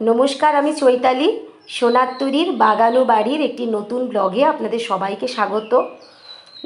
নমস্কার, আমি চৈতালি সোনারতরীর বাগানো বাড়ির একটি নতুন ব্লগে আপনাদের সবাইকে স্বাগত।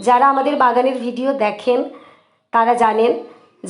যারা আমাদের বাগানের ভিডিও দেখেন, তারা জানেন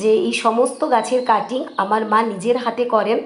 যে এই সমস্ত গাছের কাটিং আমার মা নিজের হাতে করেন।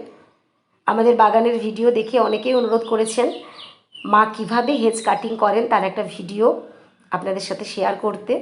আমাদের বাগানের ভিডিও দেখে অনেকেই অনুরোধ করেছেন, মা কীভাবে হেজ কাটিং করেন তার একটা ভিডিও আপনাদের সাথে শেয়ার করতে।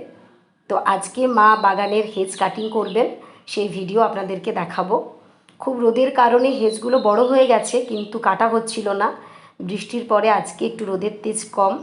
তো আজকে মা বাগানের হেজ কাটিং করবেন, সেই ভিডিও আপনাদেরকে দেখাবো। খুব রোদের কারণে হেজগুলো বড় হয়ে গেছে, কিন্তু কাটা হচ্ছিল না। বৃষ্টির পরে আজকে একটু রোদের তেজ কম,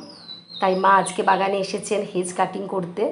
তাই মা আজকে বাগানে এসেছেন হেজ কাটিং করতে।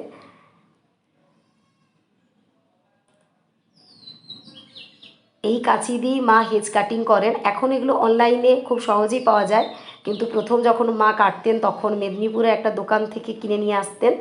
এই কাঁচি দিয়েই মা হেজ কাটিং করেন। এখন এগুলো অনলাইনে খুব সহজেই পাওয়া যায়, কিন্তু প্রথম যখন মা কাটতেন তখন মেদিনীপুরে একটা দোকান থেকে কিনে নিয়ে আসতেন।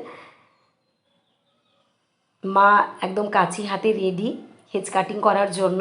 মা একদম কাছি হাতে রেডি। হেজ কাটিং করার জন্য।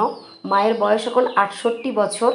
মায়ের বয়স এখন আটষট্টি বছর,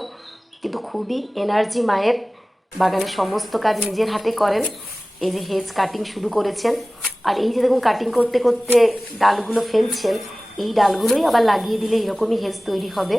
কিন্তু খুবই এনার্জি মায়ের। বাগানে সমস্ত কাজ নিজের হাতে করেন। এই যে হেজ কাটিং শুরু করেছেন। আর এই যে দেখুন কাটিং করতে করতে ডালগুলো ফেলছেন, এই ডালগুলোই আবার লাগিয়ে দিলে এরকমই হেজ তৈরি হবে।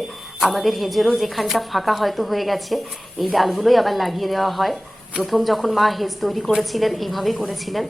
আমাদের হেজেরও যেখানটা ফাঁকা হয়তো হয়ে গেছে, এই ডালগুলোই আবার লাগিয়ে দেওয়া হয়। প্রথম যখন মা হেজ তৈরি করেছিলেন, এইভাবেই করেছিলেন।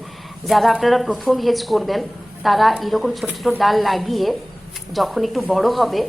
যারা আপনারা প্রথম হেজ করবেন, তারা এরকম ছোট ছোট ডাল লাগিয়ে যখন একটু বড় হবে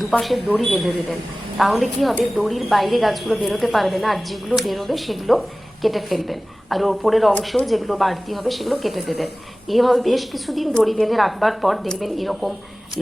দুপাশে দড়ি বেঁধে দেবেন। তাহলে কি হবে? দড়ির বাইরে গাছগুলো বেরোতে পারবে না, আর যেগুলো বেরোবে সেগুলো কেটে ফেলবেন। আর ওপরের অংশ যেগুলো বাড়তি হবে সেগুলো কেটে দেবেন। এইভাবে বেশ কিছুদিন দড়ি বেঁধে রাখবার পর দেখবেন এরকম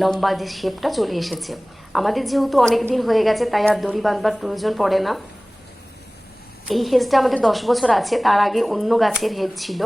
লম্বা যে শেপটা চলে এসেছে। আমাদের যেহেতু অনেক দিন হয়ে গেছে, তাই আর দড়ি বাঁধবার প্রয়োজন পড়ে না। এই হেজটা আমাদের দশ বছর আছে, তার আগে অন্য গাছের হেজ ছিল।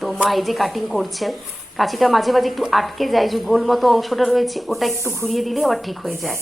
তো মা এই যে কাটিং করছেন, কাঁচিটা মাঝে মাঝে একটু আটকে যায়, যে গোল মতো অংশটা রয়েছে, ওটা একটু ঘুরিয়ে দিলে আবার ঠিক হয়ে যায়।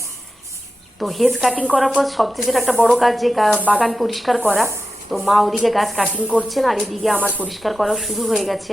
তো হেজ কাটিং করার পর সবচেয়ে যেটা একটা বড় কাজ, যে বাগান পরিষ্কার করা। তো মা ওদিকে গাছ কাটিং করছেন, আর এদিকে আমার পরিষ্কার করাও শুরু হয়ে গেছে।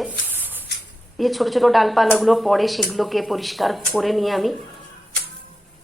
এই ছোট ছোট ডালপালাগুলো পড়ে সেগুলোকে পরিষ্কার করে নিয়ে আমি।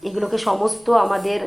এগুলোকে সমস্ত আমাদের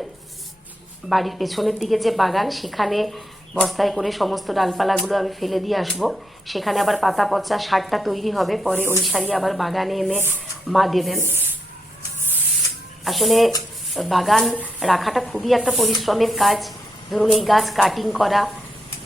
বাড়ির পেছনের দিকে যে বাগান, সেখানে বস্তায় করে সমস্ত ডালপালাগুলো আমি ফেলে দিয়ে আসব। সেখানে আবার পাতা পচা সারটা তৈরি হবে, পরে ওই শাড়ি আবার বাগানে এনে মা দেবেন। আসলে বাগান রাখাটা খুবই একটা পরিশ্রমের কাজ। ধরুন এই গাছ কাটিং করা,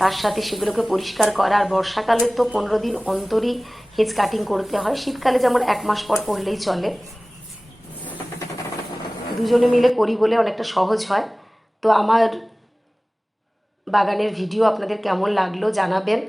তার সাথে সেগুলোকে পরিষ্কার করা, আর বর্ষাকালে তো পনেরো দিন অন্তরই হেজ কাটিং করতে হয়। শীতকালে যেমন এক মাস পর করলেই চলে। দুজনে মিলে করি বলে অনেকটা সহজ হয়। তো আমার বাগানের ভিডিও আপনাদের কেমন লাগল জানাবেন।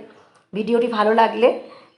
ভিডিওটি ভালো লাগলে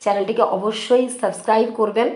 চ্যানেলটিকে অবশ্যই সাবস্ক্রাইব করবেন,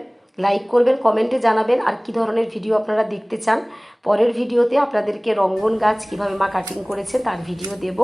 লাইক করবেন, কমেন্টে জানাবেন আর কি ধরনের ভিডিও আপনারা দেখতে চান। পরের ভিডিওতে আপনাদেরকে রঙ্গন গাছ কীভাবে মা কাটিং করেছে তার ভিডিও দেব।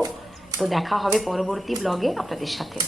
তো দেখা হবে পরবর্তী ব্লগে আপনাদের সাথে।